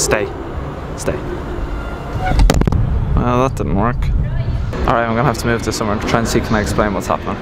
Stay. Stay. Well, that didn't work. Alright, I'm gonna have to move to somewhere and try and see can I explain what's happening.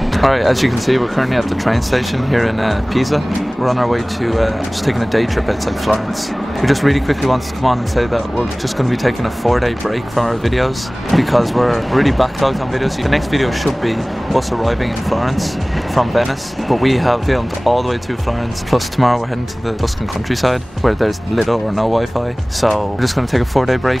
Alright, as you can see, we're currently at the train station here in uh, Pisa. We're on our way to uh, just taking a day trip outside Florence. We just really quickly wanted to come on and say that we're just going to be taking a four day break from our videos because we're really backlogged on videos. The next video should be us arriving in Florence from Venice, but we have filmed all the way to Florence. Plus, tomorrow we're heading to the Tuscan countryside where there's little or no Wi Fi. So, we're just going to take a four day break.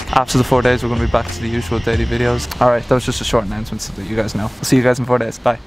After the four days, we're going to be back to the usual daily videos. Alright, that was just a short announcement so that you guys know. See you guys in four days. Bye.